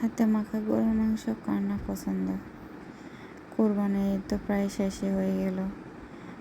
হাতে মাখা গরুর মাংস কার না পছন্দ? কোরবানি তো প্রায় শেষে হয়ে গেল।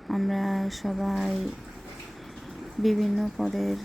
আমরা সবাই বিভিন্ন পদের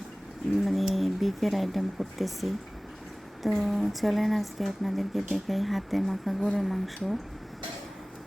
মানে বিফের আইটেম করতেছি। তো চলেন আজকে আপনাদেরকে দেখাই হাতে মাখা গরুর মাংস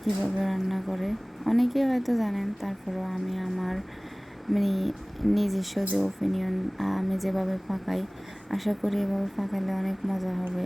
কীভাবে রান্না করে। অনেকেই হয়তো জানেন, তারপরেও আমি আমার মানে নিজস্ব যে ওপিনিয়ন আমি যেভাবে পাকাই, আশা করি এভাবে পাকালে অনেক মজা হবে।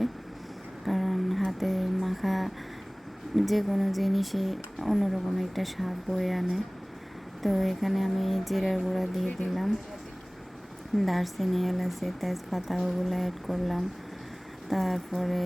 কারণ হাতে মাখা যে কোনো জিনিসই অন্যরকম একটা স্বাদ বয়ে আনে। তো এখানে আমি জিরার গুঁড়া দিয়ে দিলাম। দারচিনি, এলাচি, তেজপাতা ওগুলো অ্যাড করলাম। তারপরে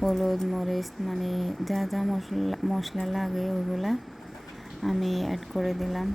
হলুদ, মরিচ মানে যা যা মশলা মশলা লাগে ওগুলা আমি অ্যাড করে দিলাম।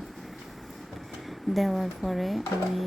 দেওয়ার পরে আমি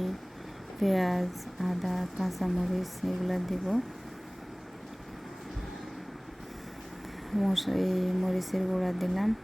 পেঁয়াজ, আদা, কাঁচামরিচ এগুলো দিব। এই মরিচের গুঁড়া দিলাম।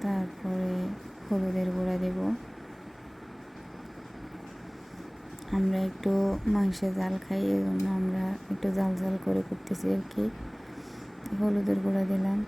তারপরে হলুদের গুঁড়া দেব। আমরা একটু মাংসে জাল খাই, এই জন্য আমরা একটু জাল জাল করে করতেছি আর কি। হলুদের গুঁড়া দিলাম।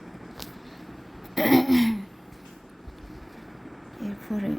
এরপরে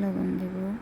লবণ দেব।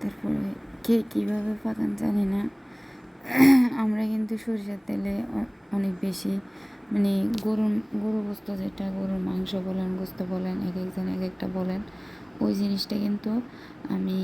তারপরে কে কীভাবে পাকান জানি না। কিন্তু সরিষার তেলে অনেক বেশি মানে গরুর গরু গোস্ত যেটা, গরুর মাংস বলেন, গোস্ত বলেন, এক একজন এক একটা বলেন, ওই জিনিসটা কিন্তু আমি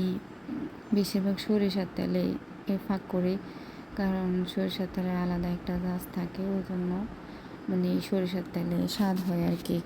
বেশিরভাগ সরিষার তেলে এ ফাঁক করি। কারণ সরিষার তেলে আলাদা একটা গাছ থাকে, ওই জন্য মানে সরিষার তেলে স্বাদ হয় আর কি।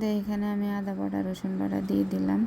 তো এখানে আমি আদা, বাটা, রসুন বাটা দিয়ে দিলাম।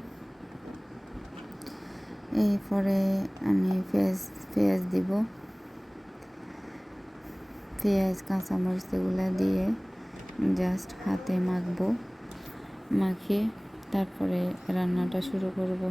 এরপরে আমি পেঁয়াজ পেঁয়াজ দিব। পেঁয়াজ কাঁচামরিচ এগুলো দিয়ে জাস্ট হাতে মাখবো, মাখিয়ে তারপরে রান্নাটা শুরু করব।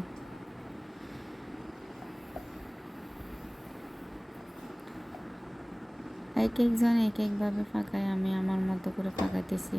এক একজন এক একভাবে ফাঁকায়, আমি আমার মতো করে ফাঁকাতেছি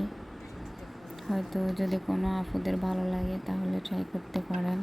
হয়তো যদি কোনো আপুদের ভালো লাগে তাহলে ট্রাই করতে পারেন।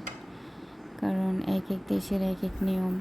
কারণ এক এক দেশের এক এক নিয়ম,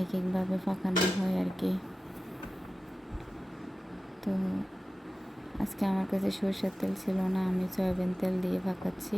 এক একভাবে ফাঁকানো হয় আর কি। তো আজকে আমার কাছে সরষের তেল ছিল না, আমি সয়াবিন তেল দিয়ে ফাঁকাচ্ছি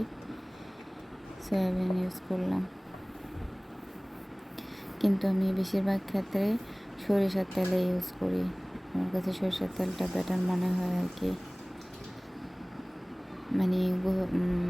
সয়াবিন ইউজ করলাম। কিন্তু আমি বেশিরভাগ ক্ষেত্রে সরিষার তেলে ইউজ করি। আমার কাছে সরিষার তেলটা বেটার মনে হয় আর কি। মানে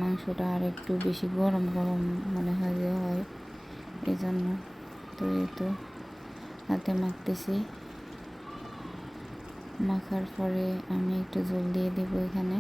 মাংসটা আর একটু বেশি গরম গরম মনে হয় যে হয়। এই জন্য তো এই তো হাতে মাখতেছি। মাখার পরে আমি একটু জল দিয়ে দেব এখানে।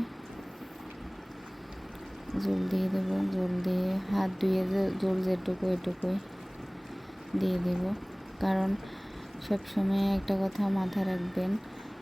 জল দিয়ে দেব, জল দিয়ে হাত ধুয়ে জল যেটুকু এটুকুই দিয়ে দেব। কারণ সবসময় একটা কথা মাথায় রাখবেন।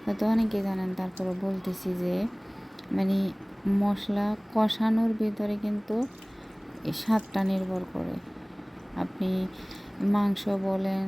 হয়তো অনেকে জানেন তারপরে বলতেছি যে মানে মশলা কষানোর ভিতরে কিন্তু স্বাদটা নির্ভর করে। আপনি মাংস বলেন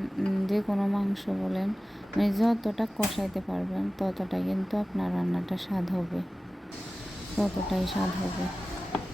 যে কোনো মাংস বলেন মানে যতটা কষাইতে পারবেন ততটা কিন্তু আপনার রান্নাটা স্বাদ হবে। ততটাই স্বাদ হবে।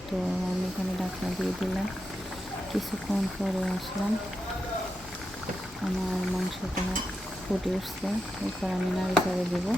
তো আমি এখানে ডাকনা দিয়ে দিলাম। কিছুক্ষণ পরে আসলাম। আমার মাংসটা ফুটে উঠছে। এরপর আমি নাড়ি চাড়ে দেবো।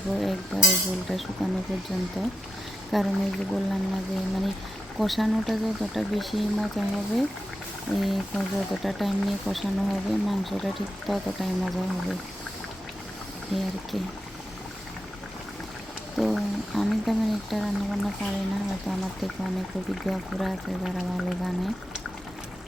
দিব একবারে ঝোলটা শুকানো পর্যন্ত। কারণ এই যে বললাম না যে মানে কষানোটা যতটা বেশি মজা হবে যতটা টাইম নিয়ে কষানো হবে, মাংসটা ঠিক ততটাই মজা হবে। এই আর কি। তো আমি তেমন একটা রান্নাবান্না পারি না, হয়তো আমার থেকে অনেক অভিজ্ঞ অপুরা আছে যারা ভালো জানে।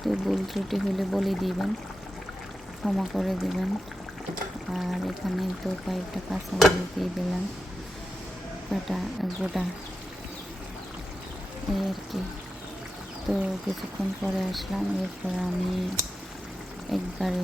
তো ভুল ত্রুটি হলে বলে দিবেন, ক্ষমা করে দিবেন। আর এখানে তো কয়েকটা কাঁচামরিচ দিয়ে দিলাম। কাটা গোটা। এই আর কি। তো কিছুক্ষণ পরে আসলাম, এরপর আমি একবারে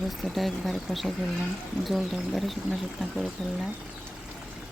গোস্তটা একবারে কষে ফেললাম। জলটা একবারে শুকনো শুকনো করে ফেললাম।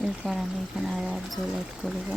এরপর আমি এখানে আবার জল অ্যাড করব।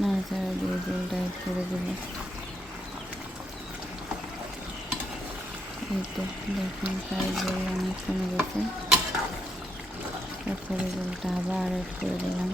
নাড়াচাড়া দিয়ে জলটা অ্যাড করে দেবো। এই তো দেখুন প্রায় জল অনেক কমে গেছে তারপরে জলটা আবার অ্যাড করে দিলাম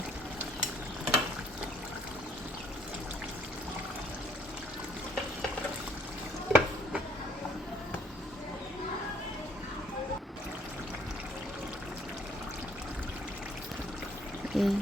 এই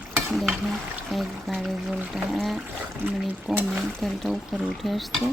দেখেন একবারে জলটা এ- মানে কমে তেলটা উপরে উঠে আসছে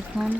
এখন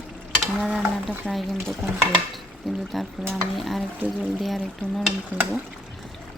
আমার রান্নাটা প্রায় কিন্তু কমপ্লিট কিন্তু তারপরে আমি আরেকটু জল দিয়ে আরেকটু নরম করব।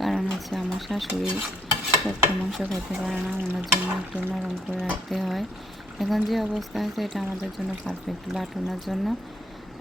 কারণ হচ্ছে আমার শাশুড়ি শক্ত মাংস খাইতে পারে না, ওনার জন্য একটু নরম করে রাখতে হয়। এখন যে অবস্থা আছে, এটা আমাদের জন্য পারফেক্ট বাট ওনার জন্য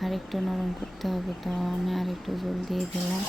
আর একটু নরম করতে হবে। তো আমি আর একটু জল দিয়ে দিলাম।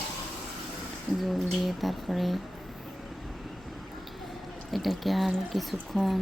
জল দিয়ে তারপরে এটাকে আর কিছুক্ষণ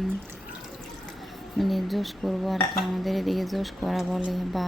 মানে জোশ করব আর কি, আমাদের এদিকে জোশ করা বলে বা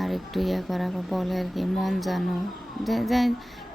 আর একটু ইয়ে করা বলে আর কি, মন জানো।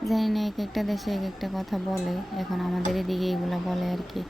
জানি না এক একটা দেশে এক একটা কথা বলে, এখন আমাদের এদিকে এগুলো বলে আর কি।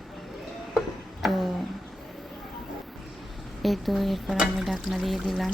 তো এই তো এরপর আমি ডাকনা দিয়ে দিলাম।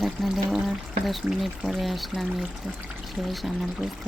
ডাকনা দেওয়ার দশ মিনিট পরে আসলাম এই তো শেষ আমার গোস্ত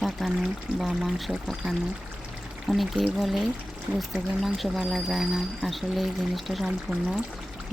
পাকানো বা মাংস পাকানো। অনেকেই বলে গোস্তকে মাংস বলা যায় না। আসলে এই জিনিসটা সম্পূর্ণ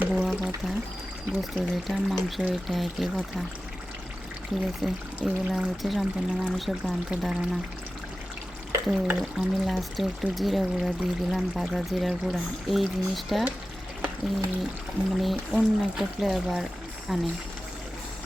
ভুয়া কথা। গোস্ত যেটা মাংস, এটা একই কথা। ঠিক আছে? এগুলো হচ্ছে সম্পূর্ণ মানুষের ভ্রান্ত ধারণা। তো আমি লাস্টে একটু জিরা গুঁড়া দিয়ে দিলাম, বাদা জিরা গুঁড়া। এই জিনিসটা এই মানে অন্য একটা ফ্লেভার আনে।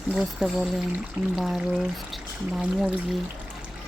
গোস্ত বলেন বা রোস্ট বা মুরগি,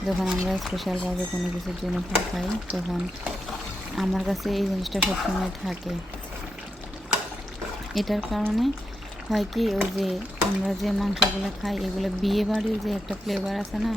যখন আমরা স্পেশালভাবে কোনো কিছুর জন্য পাই, তখন আমার কাছে এই জিনিসটা সবসময় থাকে। এটার কারণে হয় কি, ওই যে আমরা যে মাংসগুলো খাই, এগুলো বিয়ে বাড়ির যে একটা ফ্লেভার আছে না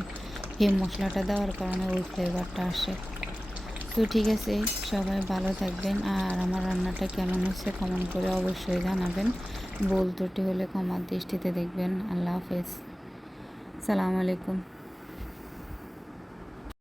এই মশলাটা দেওয়ার কারণে ওই ফ্লেভারটা আসে। তো ঠিক আছে, সবাই ভালো থাকবেন আর আমার রান্নাটা কেমন হচ্ছে কমেন্ট করে অবশ্যই জানাবেন। ভুল ত্রুটি হলে ক্ষমার দৃষ্টিতে দেখবেন। আল্লাহ হাফেজ। সালাম আলাইকুম।